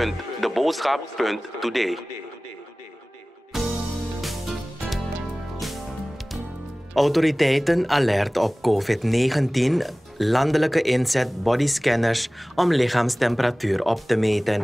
www.deboodschap.today. Autoriteiten alert op COVID-19, landelijke inzet bodyscanners om lichaamstemperatuur op te meten.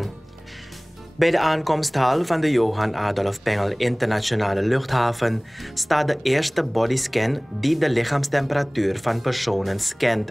Bij de aankomsthal van de Johan Adolf Pengel Internationale Luchthaven staat de eerste bodyscan die de lichaamstemperatuur van personen scant.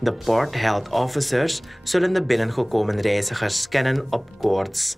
De Port Health Officers zullen de binnengekomen reizigers scannen op koorts.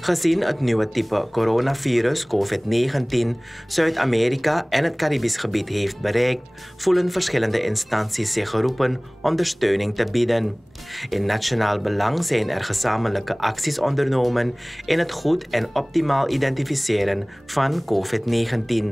Gezien het nieuwe type coronavirus COVID-19 Zuid-Amerika en het Caribisch gebied heeft bereikt, voelen verschillende instanties zich geroepen ondersteuning te bieden. In nationaal belang zijn er gezamenlijke acties ondernomen in het goed en optimaal identificeren van COVID-19.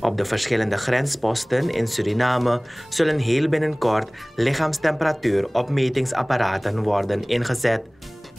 Op de verschillende grensposten in Suriname zullen heel binnenkort lichaamstemperatuuropmetingsapparaten worden ingezet.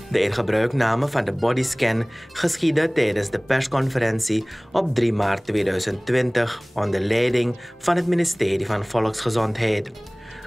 De ingebruikname van de bodyscan geschiedde tijdens de persconferentie op 3 maart 2020 onder leiding van het ministerie van Volksgezondheid.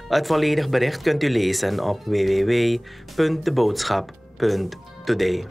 Het volledig bericht kunt u lezen op www.deboodschap.today.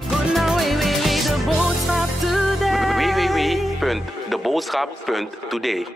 www.deboodschap.today.